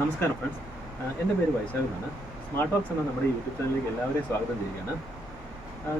നമസ്കാരം ഫ്രണ്ട്സ് എന്റെ പേര് വൈശാഖ് എന്നാണ്. സ്മാർട്ട് വർക്ക്സ് എന്ന നമ്മുടെ യൂട്യൂബ് ചാനലിലേക്ക് എല്ലാവരെയും സ്വാഗതം ചെയ്യുകയാണ്.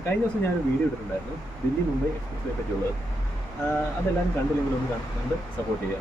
കഴിഞ്ഞ ദിവസം ഞാനൊരു വീഡിയോ ഇട്ടിട്ടുണ്ടായിരുന്നു. ദില്ലി മുംബൈ എക്സ്പ്രസിനെ പറ്റിയുള്ളത്. അതെല്ലാവരും കണ്ടില്ലെങ്കിൽ ഒന്ന് കണ്ട് സപ്പോർട്ട് ചെയ്യുക.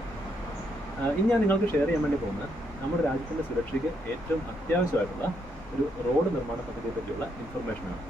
ഇനി ഞാൻ നിങ്ങൾക്ക് ഷെയർ ചെയ്യാൻ വേണ്ടി പോകുന്ന നമ്മുടെ രാജ്യത്തിന്റെ സുരക്ഷയ്ക്ക് ഏറ്റവും അത്യാവശ്യമായിട്ടുള്ള ഒരു റോഡ് നിർമ്മാണ പദ്ധതിയെ പറ്റിയുള്ള ഇൻഫർമേഷനാണ്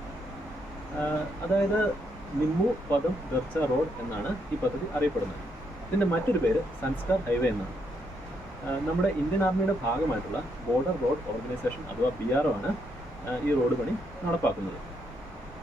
അതായത് നിമ്മു പദം ദർച്ച റോഡ് എന്നാണ് ഈ പദ്ധതി അറിയപ്പെടുന്നത്. ഇതിന്റെ മറ്റൊരു പേര് സൻസ്കാർ ഹൈവേ എന്നാണ്. നമ്മുടെ ഇന്ത്യൻ ആർമിയുടെ ഭാഗമായിട്ടുള്ള ബോർഡർ റോഡ് ഓർഗനൈസേഷൻ അഥവാ ബി ആർ ആണ് ഈ റോഡ് പണി നടപ്പാക്കുന്നത്.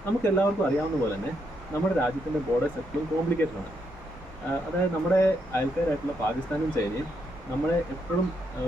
നമുക്ക് എല്ലാവർക്കും അറിയാവുന്ന പോലെ തന്നെ നമ്മുടെ രാജ്യത്തിന്റെ ബോർഡേഴ്സ് എപ്പോഴും കോംപ്ലിക്കേറ്റഡ് ആണ്. അതായത് നമ്മുടെ അയൽക്കാരായിട്ടുള്ള പാകിസ്ഥാനും ചൈനയും നമ്മളെ എപ്പോഴും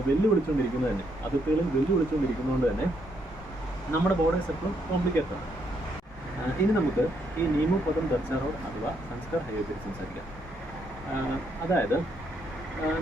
വെല്ലുവിളിച്ചുകൊണ്ടിരിക്കുന്നത് തന്നെ അതിർത്തികളിൽ വെല്ലുവിളിച്ചുകൊണ്ടിരിക്കുന്നതുകൊണ്ട് തന്നെ നമ്മുടെ ബോർഡേഴ്സ് എപ്പോഴും കോംപ്ലിക്കേറ്റഡ് ആണ്. ഇനി നമുക്ക് ഈ നിയമപദം പദം ദർശ റോഡ് അഥവാ സംസ്കാർ ഹൈവേ പറ്റി സംസാരിക്കാം. അതായത്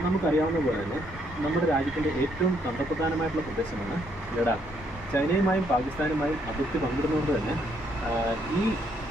നമുക്കറിയാവുന്ന പോലെ തന്നെ നമ്മുടെ രാജ്യത്തിന്റെ ഏറ്റവും തന്ത്രപ്രധാനമായിട്ടുള്ള പ്രദേശമാണ് ലഡാക്ക്. ചൈനയുമായും പാകിസ്ഥാനുമായും അതിർത്തി പങ്കിടുന്നതുകൊണ്ട് തന്നെ ഈ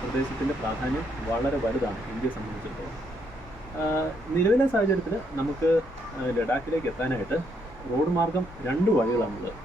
പ്രദേശത്തിന്റെ പ്രാധാന്യം വളരെ വലുതാണ് ഇന്ത്യയെ സംബന്ധിച്ചിടത്തോളം. നിലവിലെ സാഹചര്യത്തിൽ നമുക്ക് ലഡാക്കിലേക്ക് എത്താനായിട്ട് റോഡ് മാർഗം രണ്ട് വഴികളാണുള്ളത്.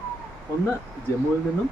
ഒന്ന് ജമ്മുവിൽ നിന്നും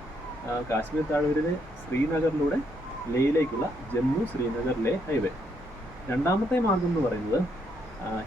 കാശ്മീർ താഴ്വരയിലെ ശ്രീനഗറിലൂടെ ലേയിലേക്കുള്ള ജമ്മു ശ്രീനഗർ ലേ ഹൈവേ. രണ്ടാമത്തെ മാർഗം എന്ന് പറയുന്നത്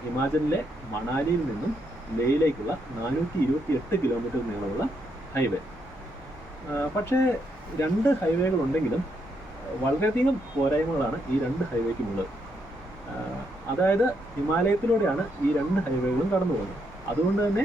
ഹിമാചലിലെ മണാലിയിൽ നിന്നും ലേയിലേക്കുള്ള നാനൂറ്റി ഇരുപത്തി എട്ട് കിലോമീറ്റർ നീളമുള്ള ഹൈവേ പക്ഷേ രണ്ട് ഹൈവേകൾ ഉണ്ടെങ്കിലും വളരെ വളരെയധികം പോരായ്മകളാണ് ഈ രണ്ട് ഹൈവേക്കുമുള്ളത് അതായത് ഹിമാലയത്തിലൂടെയാണ് ഈ രണ്ട് ഹൈവേകളും കടന്നു പോകുന്നത്. അതുകൊണ്ട് തന്നെ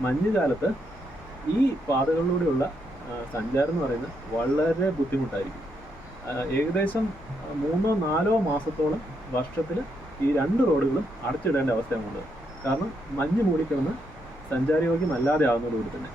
മഞ്ഞുകാലത്ത് ഈ പാതകളിലൂടെയുള്ള സഞ്ചാരം എന്ന് പറയുന്നത് വളരെ ബുദ്ധിമുട്ടായിരിക്കും. ഏകദേശം മൂന്നോ നാലോ മാസത്തോളം വർഷത്തിൽ ഈ രണ്ട് റോഡുകളും അടച്ചിടേണ്ട അവസ്ഥയുണ്ട് കാരണം മഞ്ഞ് മൂടിക്കിടന്ന് സഞ്ചാരയോഗ്യമല്ലാതെ ആകുന്നതോടുകൂടി തന്നെ.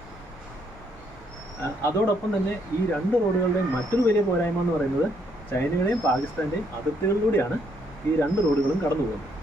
അതോടൊപ്പം തന്നെ ഈ രണ്ട് റോഡുകളുടെയും മറ്റൊരു വലിയ പോരായ്മ എന്ന് പറയുന്നത് ചൈനയുടെയും പാകിസ്ഥാന്റെയും അതിർത്തികളിലൂടെയാണ് ഈ രണ്ട് റോഡുകളും കടന്നു പോകുന്നത്.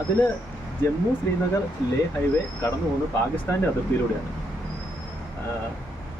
അതിൽ ജമ്മു ശ്രീനഗർ ലേ ഹൈവേ കടന്നു പോകുന്നത് പാകിസ്ഥാന്റെ അതിർത്തിയിലൂടെയാണ്.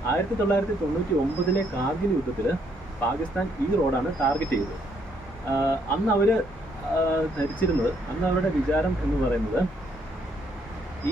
ആയിരത്തി തൊള്ളായിരത്തി തൊണ്ണൂറ്റി ഒമ്പതിലെ കാർഗിൽ യുദ്ധത്തിൽ പാകിസ്ഥാൻ ഈ റോഡാണ് ടാർഗറ്റ് ചെയ്തത്. അന്ന് അവർ ധരിച്ചിരുന്നത് അന്ന് അവരുടെ വിചാരം എന്ന് പറയുന്നത്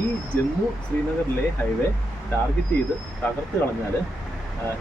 ഈ ജമ്മു ശ്രീനഗർ ലേ ഹൈവേ ടാർഗറ്റ് ചെയ്ത് തകർത്ത് കളഞ്ഞാൽ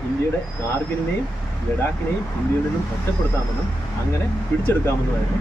ഇന്ത്യയുടെ കാർഗിലിനെയും ലഡാക്കിനെയും ഇന്ത്യയിൽ നിന്നും ഒറ്റപ്പെടുത്താമെന്നും അങ്ങനെ പിടിച്ചെടുക്കാമെന്നുമായിരുന്നു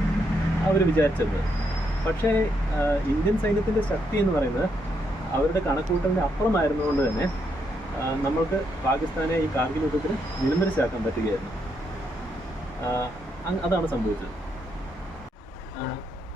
അവർ വിചാരിച്ചിരുന്നത് പക്ഷേ ഇന്ത്യൻ സൈന്യത്തിന്റെ ശക്തി എന്ന് പറയുന്നത് അവരുടെ കണക്കൂട്ടലിന്റെ അപ്പുറമായിരുന്നതുകൊണ്ട് തന്നെ നമ്മൾക്ക് പാകിസ്ഥാനെ ഈ കാർഗിൽ യുദ്ധത്തിൽ നിലംബരിച്ചാക്കാൻ പറ്റുകയായിരുന്നു. അതാണ് സംഭവിച്ചത്.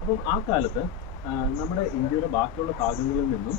അപ്പം ആ കാലത്ത് നമ്മുടെ ഇന്ത്യയുടെ ബാക്കിയുള്ള ഭാഗങ്ങളിൽ നിന്നും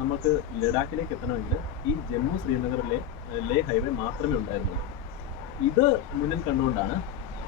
നമുക്ക് ലഡാക്കിലേക്ക് എത്തണമെങ്കിൽ ഈ ജമ്മു ശ്രീനഗറിലെ ലേ ഹൈവേ മാത്രമേ ഉണ്ടായിരുന്നുള്ളൂ. ഇത് മുന്നിൽ കണ്ടുകൊണ്ടാണ്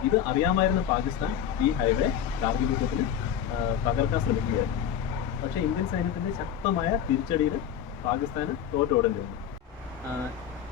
ഇത് അറിയാമായിരുന്ന പാകിസ്ഥാൻ ഈ ഹൈവേ കാർഗിൽ യുദ്ധത്തിൽ ആ, തകർക്കാൻ ശ്രമിക്കുകയായിരുന്നു. പക്ഷേ ഇന്ത്യൻ സൈന്യത്തിന്റെ ശക്തമായ തിരിച്ചടിയിൽ പാകിസ്ഥാന് തോറ്റോടേണ്ടി വന്നു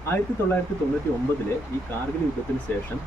ആയിരത്തി തൊള്ളായിരത്തി തൊണ്ണൂറ്റി ഒമ്പതിലെ ഈ കാർഗിൽ യുദ്ധത്തിന് ശേഷം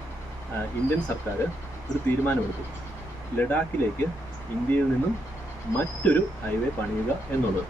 ഇന്ത്യൻ സർക്കാർ ഒരു തീരുമാനമെടുത്തു. ലഡാക്കിലേക്ക് ഇന്ത്യയിൽ നിന്നും മറ്റൊരു ഹൈവേ പണിയുക എന്നുള്ളത്.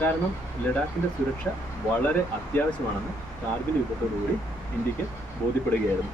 കാരണം ലഡാക്കിന്റെ സുരക്ഷ വളരെ അത്യാവശ്യമാണെന്ന് കാർഗിൽ യുദ്ധത്തോടുകൂടി ഇന്ത്യയ്ക്ക് ബോധ്യപ്പെടുകയായിരുന്നു.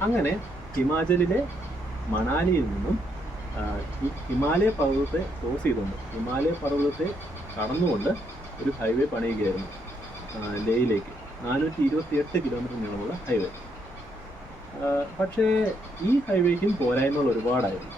അങ്ങനെ ഹിമാചലിലെ മണാലിയിൽ നിന്നും ഹിമാലയ പർവതത്തെ ക്രോസ് ചെയ്തുകൊണ്ട് ഹിമാലയ പർവതത്തെ കടന്നുകൊണ്ട് ഒരു ഹൈവേ പണിയുകയായിരുന്നു ലേയിലേക്ക്. നാനൂറ്റി ഇരുപത്തി എട്ട് കിലോമീറ്റർ നീളമുള്ള ഹൈവേ പക്ഷേ ഈ ഹൈവേക്കും പോരായ്മകൾ ഒരുപാടായിരുന്നു.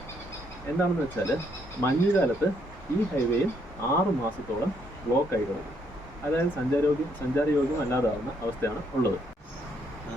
എന്താണെന്ന് വെച്ചാൽ മഞ്ഞുകാലത്ത് ഈ ഹൈവേയിൽ ആറു മാസത്തോളം ബ്ലോക്ക് ആയി കിടക്കും അതായത് സഞ്ചാരയോഗ്യം സഞ്ചാരയോഗ്യം അല്ലാതാവുന്ന അവസ്ഥയാണ് ഉള്ളത്.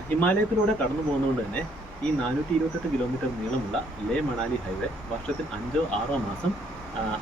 ഹിമാലയത്തിലൂടെ കടന്നു പോകുന്നതുകൊണ്ട് തന്നെ ഈ നാനൂറ്റി ഇരുപത്തെട്ട് കിലോമീറ്റർ നീളമുള്ള ലേ മണാലി ഹൈവേ വർഷത്തിൽ അഞ്ചോ ആറോ മാസം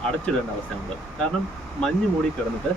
അടച്ചിടേണ്ട അവസ്ഥയാണുള്ളത് കാരണം മഞ്ഞ് മൂടി കിടന്നിട്ട്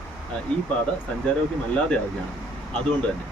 ഈ പാത സഞ്ചാരയോഗ്യമല്ലാതെ ആവുകയാണ്. അതുകൊണ്ട് തന്നെ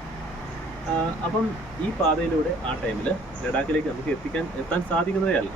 അപ്പം ഈ പാതയിലൂടെ ആ ടൈമിൽ ലഡാക്കിലേക്ക് നമുക്ക് എത്തിക്കാൻ എത്താൻ സാധിക്കുന്നതേ അല്ല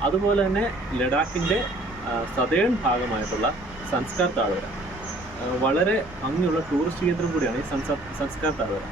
അതുപോലെ തന്നെ ലഡാക്കിന്റെ സതേൺ ഭാഗമായിട്ടുള്ള സംസ്കാർ താഴ്വര. വളരെ ഭംഗിയുള്ള ടൂറിസ്റ്റ് കേന്ദ്രം കൂടിയാണ് ഈ സംസ്കാർ സംസ്കാർ താഴ്വര.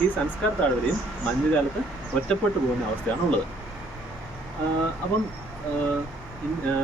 ഈ സംസ്കാർ താഴ്വരയും മഞ്ഞുകാലത്ത് ഒറ്റപ്പെട്ടു പോകുന്ന അവസ്ഥയാണ് ഉള്ളത്. അപ്പം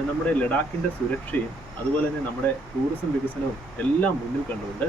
നമ്മുടെ ലഡാക്കിന്റെ സുരക്ഷയും അതുപോലെ തന്നെ നമ്മുടെ ടൂറിസം വികസനവും എല്ലാം മുന്നിൽ കണ്ടുകൊണ്ട്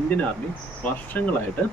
ഇന്ത്യൻ ആർമി വർഷങ്ങളായിട്ട്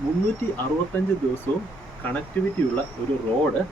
മുന്നൂറ്റി അറുപത്തഞ്ച് ദിവസവും കണക്ടിവിറ്റി ഉള്ള ഒരു റോഡ്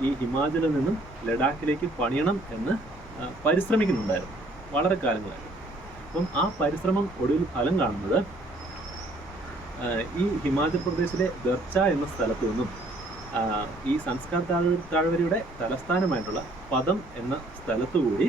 ഈ ഹിമാചലിൽ നിന്നും ലഡാക്കിലേക്ക് പണിയണം എന്ന് പരിശ്രമിക്കുന്നുണ്ടായിരുന്നു. വളരെ കാലങ്ങളായിരുന്നു അപ്പം ആ പരിശ്രമം ഒടുവിൽ ഫലം കാണുന്നത് ഈ ഹിമാചൽ പ്രദേശിലെ ദർച്ച എന്ന സ്ഥലത്തു നിന്നും ഈ താഴ്വ താഴ്വരയുടെ തലസ്ഥാനമായിട്ടുള്ള പദം എന്ന സ്ഥലത്തുകൂടി കൂടി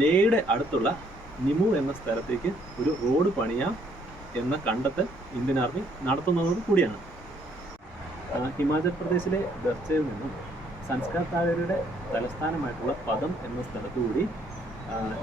ലേയുടെ അടുത്തുള്ള നിമു എന്ന സ്ഥലത്തേക്ക് ഒരു റോഡ് പണിയാം എന്ന കണ്ടെത്തൽ ഇന്ത്യൻ ആർമി നടത്തുന്നതോട് കൂടിയാണ്. ഹിമാചൽ പ്രദേശിലെ ദർച്ചയിൽ നിന്നും സംസ്കാർ താഴ്വരയുടെ തലസ്ഥാനമായിട്ടുള്ള പദം എന്ന സ്ഥലത്തുകൂടി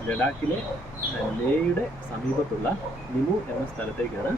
ലഡാക്കിലെ ലേയുടെ സമീപത്തുള്ള നിമു എന്ന സ്ഥലത്തേക്കാണ്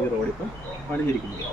ഈ റോഡിപ്പം പണിഞ്ഞിരിക്കുന്നത്.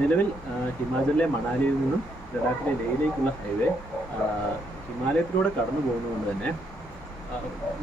നിലവിൽ ഹിമാചലിലെ മണാലിയിൽ നിന്നും ലഡാക്കിലെ ലേയിലേക്കുള്ള ഹൈവേ ഹിമാലയത്തിലൂടെ കടന്നു പോകുന്നതുകൊണ്ട് തന്നെ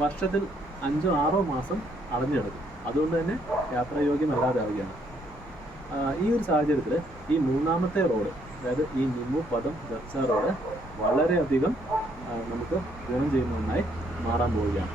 വർഷത്തിൽ അഞ്ചോ ആറോ മാസം അടഞ്ഞെടുക്കും അതുകൊണ്ട് തന്നെ യാത്രായോഗ്യമല്ലാതെ ആവുകയാണ്. ആ, ഈ ഒരു സാഹചര്യത്തിൽ ഈ മൂന്നാമത്തെ റോഡ് അതായത് ഈ നിമു പദം ദർശ റോഡ് വളരെയധികം നമുക്ക് ഗുണം ചെയ്യുന്ന ഒന്നായി മാറാൻ പോവുകയാണ്.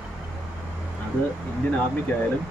അത് ഇന്ത്യൻ ആർമിക്കായാലും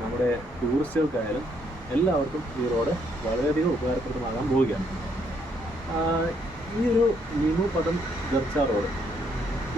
നമ്മുടെ ടൂറിസ്റ്റുകൾക്കായാലും എല്ലാവർക്കും ഈ റോഡ് വളരെയധികം ഉപകാരപ്രദമാകാൻ പോവുകയാണ്. ഈ ഒരു നിമു പദം ഗർച്ച റോഡ്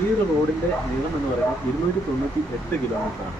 ഈ ഒരു റോഡിന്റെ നീളം എന്ന് പറയുന്നത് ഇരുന്നൂറ്റി തൊണ്ണൂറ്റി എട്ട് കിലോമീറ്ററാണ്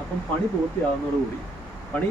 അപ്പം പണി പൂർത്തിയാകുന്നതോടുകൂടി പണി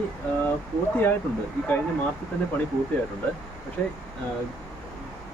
പൂർത്തിയായിട്ടുണ്ട്. ഈ കഴിഞ്ഞ മാർച്ചിൽ തന്നെ പണി പൂർത്തിയായിട്ടുണ്ട്. പക്ഷേ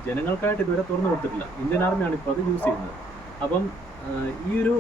ജനങ്ങൾക്കായിട്ട് ഇതുവരെ തുറന്നു കൊടുത്തിട്ടില്ല. ഇന്ത്യൻ ആർമിയാണ് ഇപ്പോൾ അത് യൂസ് ചെയ്യുന്നത്. അപ്പം ഈ ഒരു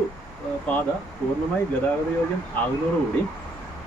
പാത പൂർണമായി ഗതാഗതയോഗ്യം ആകുന്നതോടുകൂടി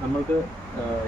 നമ്മൾക്ക്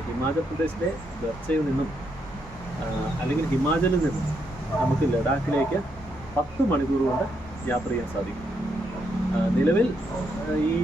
ഹിമാചൽ പ്രദേശിലെ ദർച്ചയിൽ നിന്നും അല്ലെങ്കിൽ ഹിമാചലിൽ നിന്നും നമുക്ക് ലഡാക്കിലേക്ക് പത്ത് മണിക്കൂർ കൊണ്ട് യാത്ര ചെയ്യാൻ സാധിക്കും. നിലവിൽ ഈ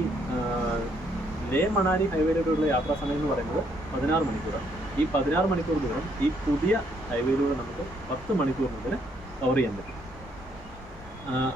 ലേ മണാലി ഹൈവേയിലൂടെയുള്ള യാത്രാ സമയം എന്ന് പറയുന്നത് പതിനാറ് മണിക്കൂറാണ്. ഈ പതിനാറ് മണിക്കൂർ ദൂരം ഈ പുതിയ ഹൈവേയിലൂടെ നമുക്ക് പത്ത് മണിക്കൂറിനുള്ളിൽ കവർ ചെയ്യാൻ പറ്റും.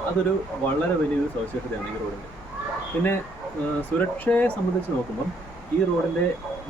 അതൊരു വളരെ വലിയൊരു സവിശേഷതയാണ് ഈ റോഡിന്റെ. പിന്നെ സുരക്ഷയെ സംബന്ധിച്ച് നോക്കുമ്പം ഈ റോഡിന്റെ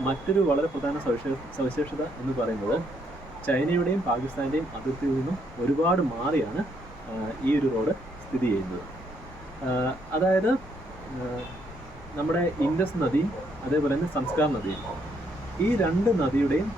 മറ്റൊരു വളരെ പ്രധാന സവിശേ സവിശേഷത എന്ന് പറയുന്നത് ചൈനയുടെയും പാകിസ്ഥാന്റെയും അതിർത്തിയിൽ നിന്നും ഒരുപാട് മാറിയാണ് ഈ ഒരു റോഡ് സ്ഥിതി ചെയ്യുന്നത്. അതായത് നമ്മുടെ ഇൻഡസ് നദി അതേപോലെ തന്നെ സംസ്കാർ നദി. ഈ രണ്ട് നദിയുടെയും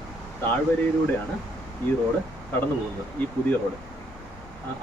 താഴ്വരയിലൂടെയാണ് ഈ റോഡ് കടന്നു പോകുന്നത് ഈ പുതിയ റോഡ്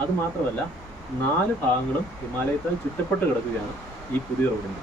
അത് മാത്രമല്ല നാല് ഭാഗങ്ങളും ഹിമാലയത്താൽ ചുറ്റപ്പെട്ട് കിടക്കുകയാണ് ഈ പുതിയ റോഡിന്റെ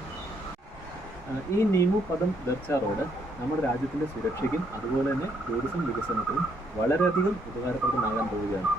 ഈ നീമു പദം ദർച്ച റോഡ് നമ്മുടെ രാജ്യത്തിന്റെ സുരക്ഷയ്ക്കും അതുപോലെ തന്നെ ടൂറിസം വികസനത്തിനും വളരെയധികം ഉപകാരപ്രദമാകാൻ പോവുകയാണ്.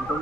അപ്പം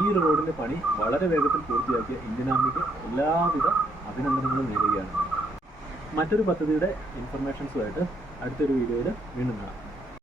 ഈ റോഡിന്റെ പണി വളരെ വേഗത്തിൽ പൂർത്തിയാക്കിയ ഇന്ത്യൻ ആർമിക്ക് എല്ലാവിധ അഭിനന്ദനങ്ങളും നേരുകയാണ്. മറ്റൊരു പദ്ധതിയുടെ ഇൻഫർമേഷൻസുമായിട്ട് അടുത്തൊരു വീഡിയോയിൽ വീണ്ടും കാണാം.